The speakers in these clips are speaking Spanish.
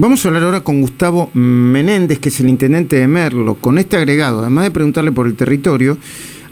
Vamos a hablar ahora con Gustavo Menéndez, que es el intendente de Merlo. Con este agregado, además de preguntarle por el territorio,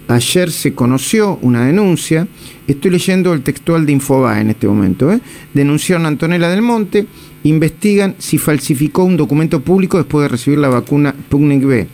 ayer se conoció una denuncia, estoy leyendo el textual de Infobae en este momento, ¿eh? denunciaron a Antonella del Monte, investigan si falsificó un documento público después de recibir la vacuna Sputnik B.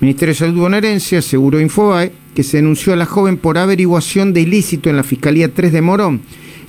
Ministerio de Salud bonaerense aseguró Infobae que se denunció a la joven por averiguación de ilícito en la Fiscalía 3 de Morón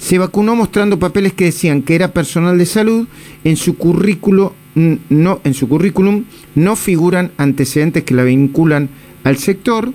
se vacunó mostrando papeles que decían que era personal de salud, en su currículo no, en su currículum no figuran antecedentes que la vinculan al sector.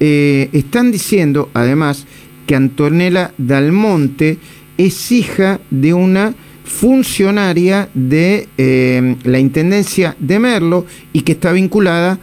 Eh, están diciendo, además, que Antonella Dalmonte es hija de una funcionaria de eh, la Intendencia de Merlo y que está vinculada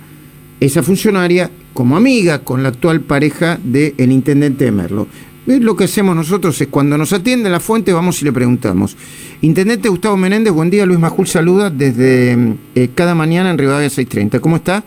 esa funcionaria como amiga con la actual pareja del intendente de Merlo. Lo que hacemos nosotros es cuando nos atiende la fuente, vamos y le preguntamos. Intendente Gustavo Menéndez, buen día. Luis Majul saluda desde eh, cada mañana en Rivadavia 630. ¿Cómo está?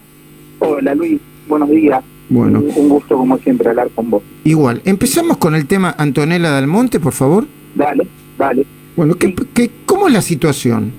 Hola Luis, buenos días. Bueno. Un gusto como siempre hablar con vos. Igual. Empezamos con el tema Antonella Dalmonte, por favor. Dale, dale. Bueno, ¿qué, cómo es la situación?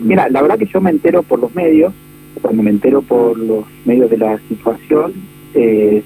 Mira, la verdad que yo me entero por los medios, cuando me entero por los medios de la situación, eh,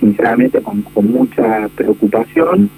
sinceramente con, mucha preocupación,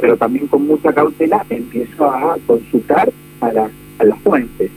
pero también con mucha cautela, empiezo a consultar a, las a las fuentes.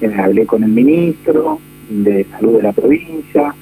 Eh, hablé con el ministro de Salud de la provincia,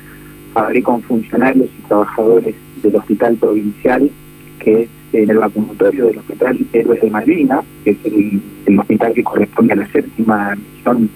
hablé con funcionarios y trabajadores del hospital provincial, que es en el vacunatorio del Hospital Héroes de Malvinas, que es el, hospital que corresponde a la séptima misión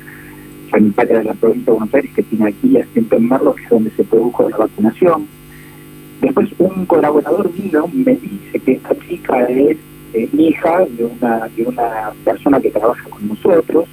sanitaria de la provincia de Buenos Aires, que tiene aquí asiento en Merlo, que es donde se produjo la vacunación Después un colaborador mío me dice que esta chica es hija de una, de una persona que trabaja con nosotros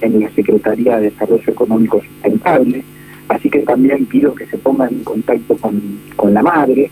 en la Secretaría de Desarrollo Económico Sustentable, así que también pido que se pongan en contacto con, con la madre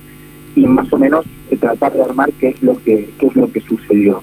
y más o menos tratar de armar qué es lo que, qué es lo que sucedió.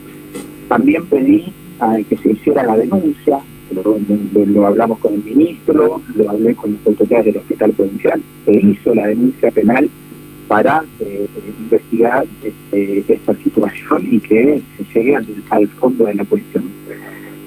También pedí a que se hiciera la denuncia, lo, hablamos con el ministro, lo hablé con las autoridades del hospital provincial, se hizo la denuncia penal para eh, investigar este, esta situación y que se llegue al, fondo de la cuestión.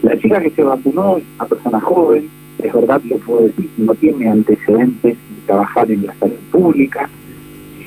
La chica que se vacunó es una persona joven, es verdad, lo puedo decir, no tiene antecedentes de trabajar en la salud pública,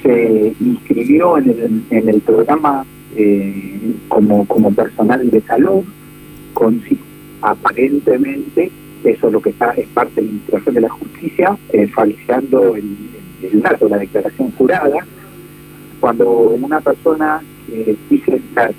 se inscribió en el, en el programa eh, como, personal de salud, con aparentemente, eso es lo que está, es parte de la Administración de la Justicia, eh, falseando el, dato, la declaración jurada, cuando una persona que dice estar,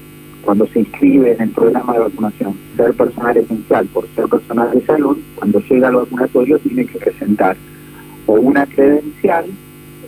cuando se inscribe en el programa de vacunación, ser personal esencial por ser personal de salud, cuando llega al vacunatorio tiene que presentar o una credencial,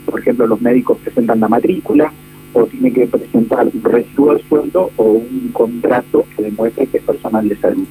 por ejemplo los médicos presentan la matrícula, o tiene que presentar un recibo de sueldo o un contrato que demuestre que es personal de salud.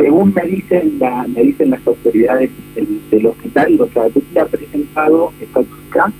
Según me dicen la, me dicen las autoridades del, hospital, lo que ha presentado esta chica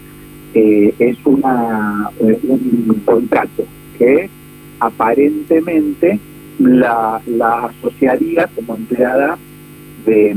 eh, es eh, un contrato que aparentemente la, asociaría como empleada de,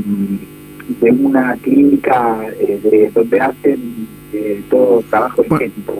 de una clínica eh, de, donde hacen todo trabajo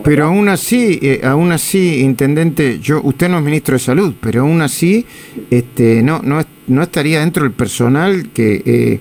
Pero aún así, aún así, intendente, yo usted no es ministro de salud, pero aún así, este, no, no, no estaría dentro del personal que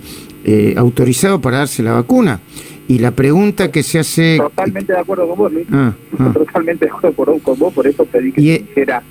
autorizado para darse la vacuna. Y la pregunta que se hace... Totalmente de acuerdo con vos, Luis. Ah, ah. Totalmente de acuerdo con vos, por eso pedí que se e- hiciera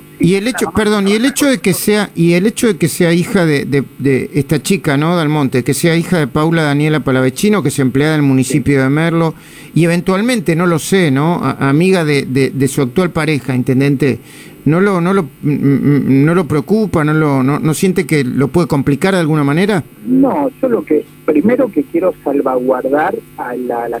Y el hecho, perdón, y el hecho de que sea, y el hecho de que sea hija de, de, esta chica, ¿no? Dalmonte, que sea hija de Paula Daniela Palavecino, que es empleada del municipio de Merlo, y eventualmente, no lo sé, ¿no? amiga de, de su actual pareja, intendente, no lo, no lo, no lo preocupa, no lo, no, siente que lo puede complicar de alguna manera. No, yo lo que primero que quiero salvaguardar a la,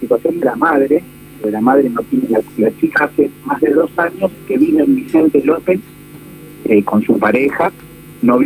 situación de la madre, de la madre no tiene la, chica hace más de dos años que vive en Vicente López eh, con su pareja, no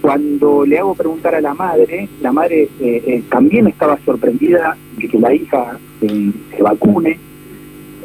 cuando le hago preguntar a la madre, la madre eh, eh, también estaba sorprendida de que la hija se vacune,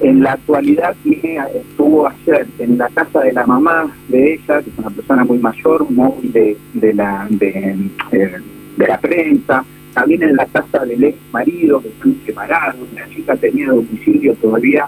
en la actualidad estuvo ayer en la casa de la mamá de ella, que es una persona muy mayor, móvil de, de, la, eh, de, la prensa, también en la casa del ex marido, que están separados, la chica tenía domicilio todavía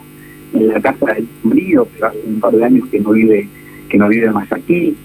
en la casa del marido, pero hace un par de años que no vive, que no vive más aquí.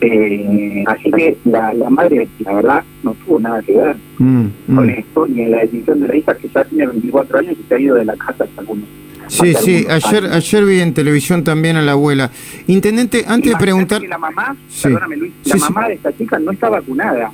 Eh, así que la, la, madre, la verdad, no tuvo nada que ver mm, con mm. esto, ni en la decisión de la hija que ya tiene 24 años y se ha ido de la casa hasta algunos. Sí, sí, ayer ayer vi en televisión también a la abuela. Intendente, antes de preguntar... la mamá, perdóname Luis, la mamá de esta chica no está vacunada.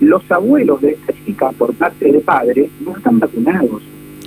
Los abuelos de esta chica, por parte de padre, no están vacunados.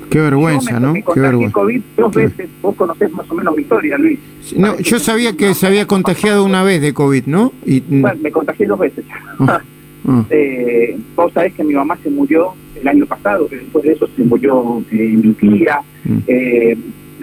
Qué vergüenza, ¿no? Qué vergüenza. COVID dos veces, vos conocés más o menos Victoria, Luis. No, yo sabía que se había contagiado una vez de COVID, ¿no? Y... Bueno, me contagié dos veces. Ah, ah. eh, vos sabés que mi mamá se murió el año pasado, que después de eso se murió eh, mi tía. Mm. Eh,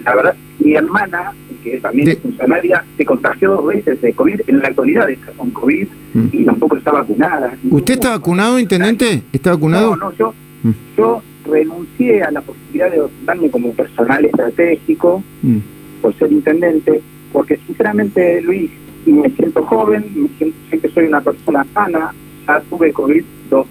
la verdad, mi hermana, que también es funcionaria, se contagió dos veces de COVID. En la actualidad está con COVID mm. y tampoco está vacunada. ¿Usted está vacunado, intendente? ¿Está vacunado? No, no, yo, mm. yo renuncié a la posibilidad de vacunarme como personal estratégico mm. por ser intendente, porque sinceramente, Luis, me siento joven, me siento, sé que soy una persona sana, ya tuve COVID dos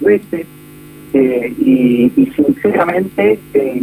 veces, eh, y, sinceramente eh,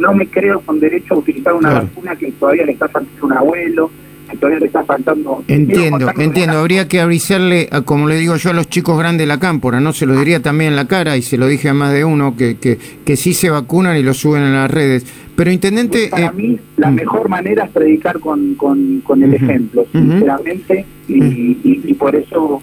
no me creo con derecho a utilizar una vacuna que todavía le está faltando un abuelo, que todavía le está faltando... Entiendo, entiendo, habría que avisarle, a, como le digo yo, a los chicos grandes de la cámpora, ¿no? Se lo diría también en la cara y se lo dije a más de uno, que, que, que sí se vacunan y lo suben en las redes. Pero, intendente... para eh, mí, la mm. mejor manera es predicar con, con, con el ejemplo, sinceramente, y, y, y, por eso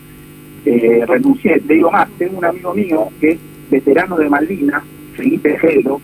eh, renuncié. Le digo más, tengo un amigo mío que es veterano de Malvinas, Felipe Gelo,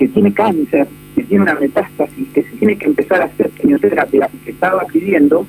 que tiene cáncer que tiene una metástasis, que se tiene que empezar a hacer quimioterapia y que estaba pidiendo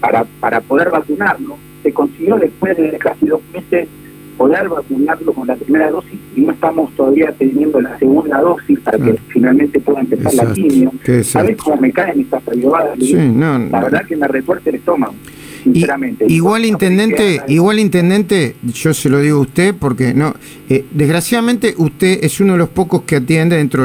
para, para poder vacunarlo, se consiguió después de casi dos meses poder vacunarlo con la primera dosis y no estamos todavía teniendo la segunda dosis para que ah. finalmente pueda empezar la quimio. ¿Sabes cómo me caen estas ayudadas? Sí, la verdad que me retuerce el estómago sinceramente. igual intendente, igual intendente, yo se lo digo a usted porque no, eh, desgraciadamente usted es uno de los pocos que atiende dentro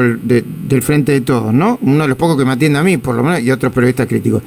del, frente de todos, ¿no? Uno de los pocos que me atiende a mí, por lo menos, y otros periodistas críticos.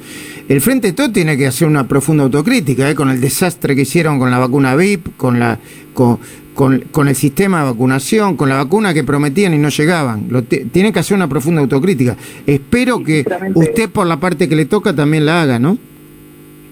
El frente de todos tiene que hacer una profunda autocrítica, ¿eh? con el desastre que hicieron con la vacuna VIP, con la con, con, el sistema de vacunación, con la vacuna que prometían y no llegaban. Lo tiene que hacer una profunda autocrítica. Espero que usted por la parte que le toca también la haga, ¿no?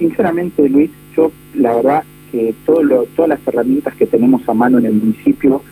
Sinceramente, Luis, yo la verdad que todo todas las herramientas que tenemos a mano en el municipio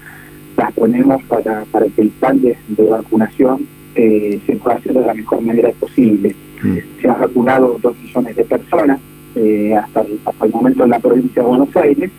las ponemos para, para que el plan de, vacunación eh, se pueda hacer de la mejor manera posible. Mm. Se han vacunado dos millones de personas eh, hasta, el, hasta el momento en la provincia de Buenos Aires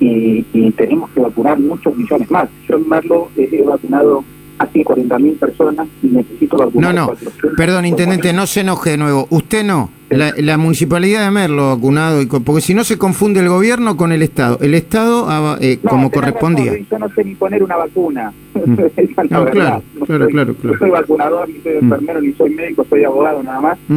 y, tenemos que vacunar muchos millones más. Yo en Marlo he vacunado a 40.000 personas y necesito vacunar. No, no, perdón, intendente, no se enoje de nuevo. Usted no. La, municipalidad de Merlo vacunado, y porque si no se confunde el gobierno con el Estado. El Estado, ah, eh, como correspondía. yo no sé ni poner una vacuna. Mm. no, claro, claro, claro, Yo soy vacunador, ni soy mm. enfermero, ni soy médico, soy abogado nada más.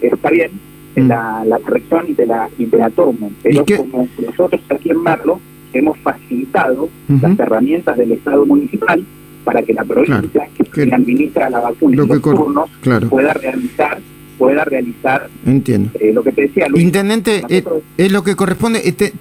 Está bien, mm. la, la corrección y te la, y te la tomo. Pero como nosotros aquí en Merlo hemos facilitado las herramientas del Estado municipal para que la provincia que, administra la vacuna y los turnos pueda realizar pueda realizar entiendo. eh, lo que te decía intendente eh, es lo que corresponde este,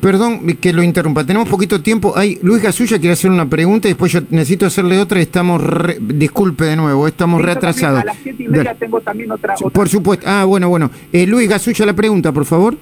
perdón que lo interrumpa tenemos poquito tiempo hay Luis Gasulla quiere hacer una pregunta y después yo necesito hacerle otra y estamos disculpe de nuevo estamos reatrasados a las siete y media tengo también otra, por supuesto. Ah bueno bueno. Eh, Luis Gasulla la pregunta por favor.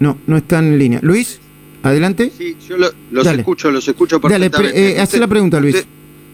No no está en línea. Luis Adelante. Sí, yo los escucho, los escucho perfectamente. Dale, eh, hace la pregunta, Luis.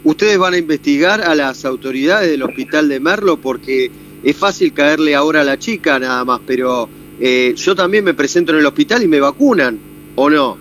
¿Ustedes van a investigar a las autoridades del hospital de Merlo? Porque es fácil caerle ahora a la chica nada más, pero eh, yo también me presento en el hospital y me vacunan, ¿o no?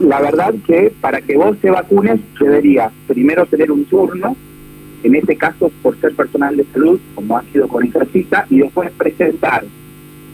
La verdad que para que vos te vacunes deberías primero tener un turno, en este caso por ser personal de salud, como ha sido con esta chica, y después presentar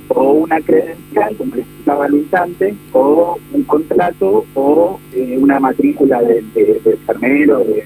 o una credencial, como le explicaba al instante, o un contrato o eh, una matrícula de, de, enfermero, de,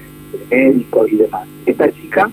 médico y demás. Esta chica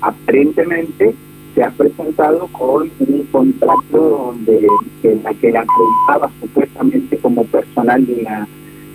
aparentemente se ha presentado con un contrato donde en la que la acreditaba supuestamente como personal de una,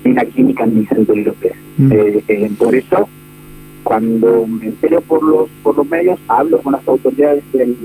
de una clínica en Vicente López. Mm. Eh, eh, por eso cuando me entero por los por los medios, hablo con las autoridades del,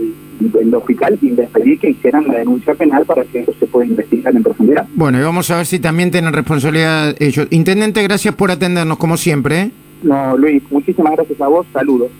hospital y les pedí que hicieran la denuncia penal para que eso se pueda investigar en profundidad. Bueno, y vamos a ver si también tienen responsabilidad ellos. Intendente, gracias por atendernos como siempre. ¿eh? No, Luis, muchísimas gracias a vos, saludos.